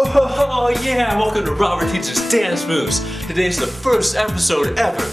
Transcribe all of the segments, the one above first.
Whoa, yeah, welcome to Robert Teaches Dance Moves. Today's the first episode ever.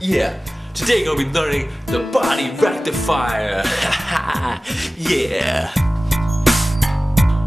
Yeah, today gonna be learning the body rectifier. yeah.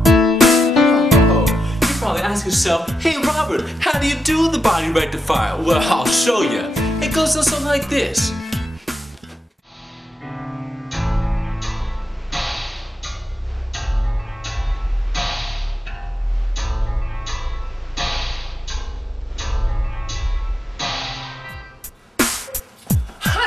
Oh, you probably ask yourself, hey Robert, how do you do the body rectifier? Well, I'll show you. It goes something like this.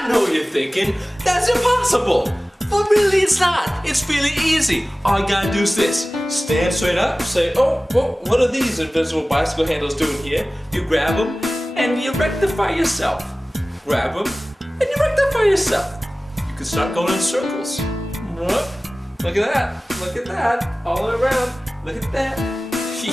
I know what you're thinking. That's impossible. But really, it's not. It's really easy. All you gotta do is this. Stand straight up, say, oh, well, what are these invisible bicycle handles doing here? You grab them, and you rectify yourself. Grab them, and you rectify yourself. You can start going in circles. Look at that. Look at that. All around. Look at that.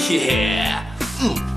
Yeah. Mm.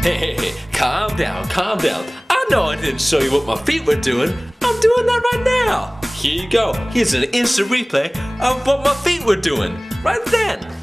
Hey, hey, hey, calm down, calm down. Know I didn't show you what my feet were doing. I'm doing that right now. Here you go. Here's an instant replay of what my feet were doing right then.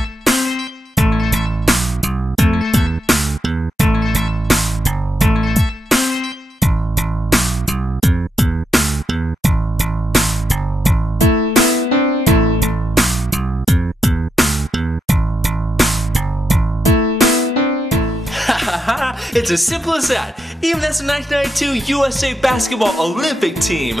It's as simple as that. Even as the 1992 USA Basketball Olympic team.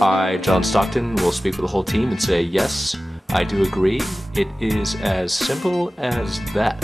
I, John Stockton, will speak for the whole team and say, yes, I do agree. It is as simple as that.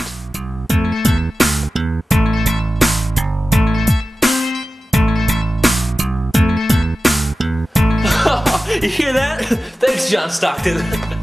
you hear that? Thanks, John Stockton.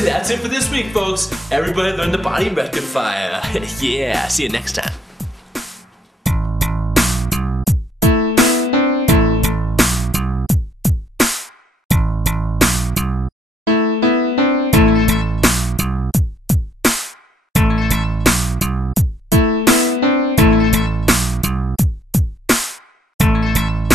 That's it for this week, folks. Everybody learn the body rectifier. yeah, see you next time.